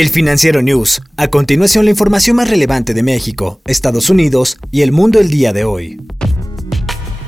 El Financiero News. A continuación, la información más relevante de México, Estados Unidos y el mundo el día de hoy.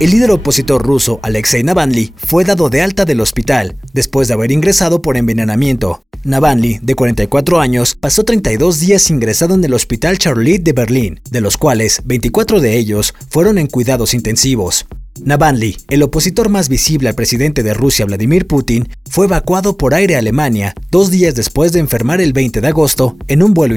El líder opositor ruso Alexei Navalny fue dado de alta del hospital después de haber ingresado por envenenamiento. Navalny, de 44 años, pasó 32 días ingresado en el Hospital Charlotte de Berlín, de los cuales 24 de ellos fueron en cuidados intensivos. Navalny, el opositor más visible al presidente de Rusia Vladimir Putin, fue evacuado por aire a Alemania dos días después de enfermar el 20 de agosto en un vuelo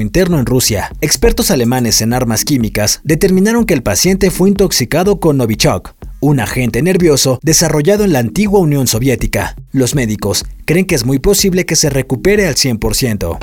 interno en Rusia. Expertos alemanes en armas químicas determinaron que el paciente fue intoxicado con Novichok, un agente nervioso desarrollado en la antigua Unión Soviética. Los médicos creen que es muy posible que se recupere al 100%.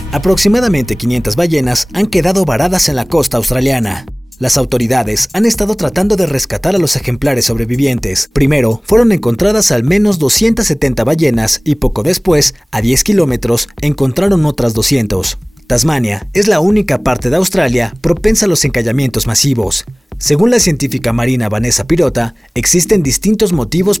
Aproximadamente 500 ballenas han quedado varadas en la costa australiana. Las autoridades han estado tratando de rescatar a los ejemplares sobrevivientes. Primero, fueron encontradas al menos 270 ballenas y poco después, a 10 kilómetros, encontraron otras 200. Tasmania es la única parte de Australia propensa a los encallamientos masivos. Según la científica marina Vanessa Pirota, existen distintos motivos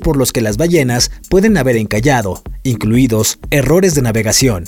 por los que las ballenas pueden haber encallado, incluidos errores de navegación.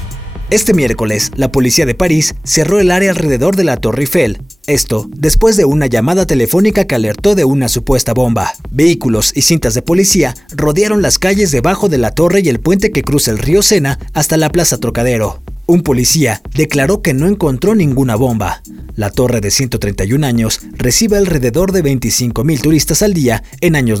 Este miércoles, la policía de París cerró el área alrededor de la Torre Eiffel, esto después de una llamada telefónica que alertó de una supuesta bomba. Vehículos y cintas de policía rodearon las calles debajo de la torre y el puente que cruza el río Sena hasta la Plaza Trocadero. Un policía declaró que no encontró ninguna bomba. La torre de 131 años recibe alrededor de 25.000 turistas al día en años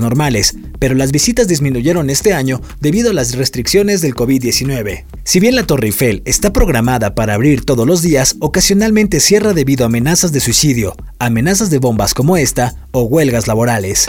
normales, pero las visitas disminuyeron este año debido a las restricciones del COVID-19. Si bien la Torre Eiffel está programada para abrir todos los días, ocasionalmente cierra debido a amenazas de suicidio, amenazas de bombas como esta o huelgas laborales.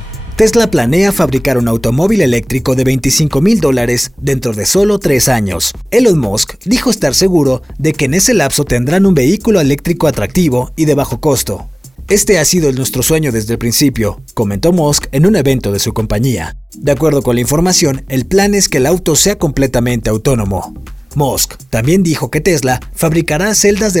Tesla planea fabricar un automóvil eléctrico de 25 mil dólares dentro de solo tres años. Elon Musk dijo estar seguro de que en ese lapso tendrán un vehículo eléctrico atractivo y de bajo costo. Este ha sido nuestro sueño desde el principio, comentó Musk en un evento de su compañía. De acuerdo con la información, el plan es que el auto sea completamente autónomo. Musk también dijo que Tesla fabricará celdas de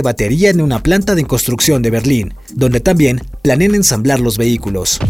batería en una planta de construcción de Berlín, donde también planean ensamblar los vehículos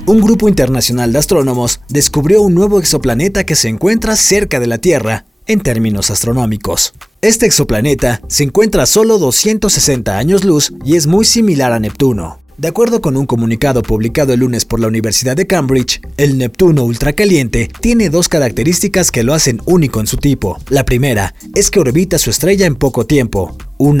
un grupo internacional de astrónomos descubrió un nuevo exoplaneta que se encuentra cerca de la Tierra en términos astronómicos. Este exoplaneta se encuentra a solo 260 años luz y es muy similar a Neptuno. De acuerdo con un comunicado publicado el lunes por la Universidad de Cambridge, el Neptuno ultracaliente tiene dos características que lo hacen único en su tipo. La primera es que orbita su estrella en poco tiempo. Un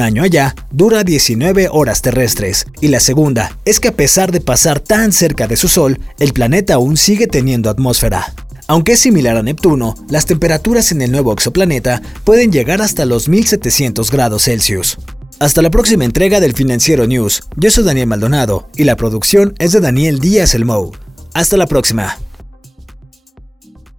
año allá dura 19 horas terrestres. Y la segunda es que a pesar de pasar tan cerca de su Sol, el planeta aún sigue teniendo atmósfera. Aunque es similar a Neptuno, las temperaturas en el nuevo exoplaneta pueden llegar hasta los 1700 grados Celsius. Hasta la próxima entrega del Financiero News. Yo soy Daniel Maldonado y la producción es de Daniel Díaz Elmou. Hasta la próxima.